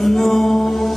Non,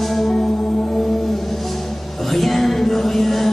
rien de rien.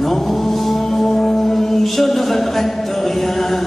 Non, je ne regrette rien.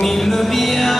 Ni le bien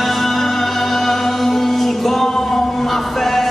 qu'on m'a fait.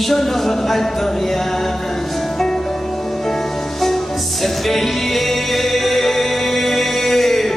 Je ne regrette rien. C'est payé,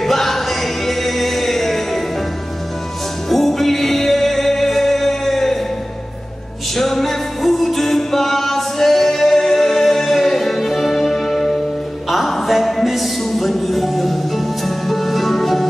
balayé, oublié. Je m'en fous du passé. Avec mes souvenirs,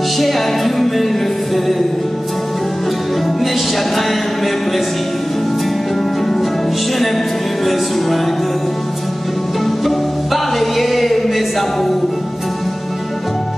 j'ai allumé balayer mes amours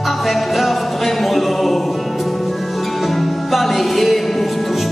avec leur trémolo, balayer pour toujours.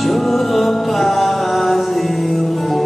Je repars à zéro.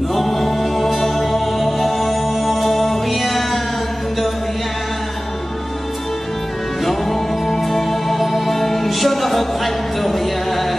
Non, rien de rien. Non, je ne regrette rien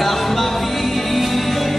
car ma vie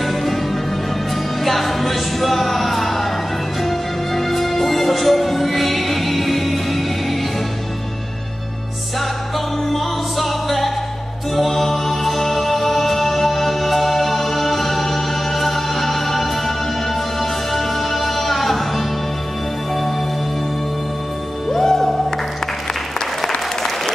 car me choix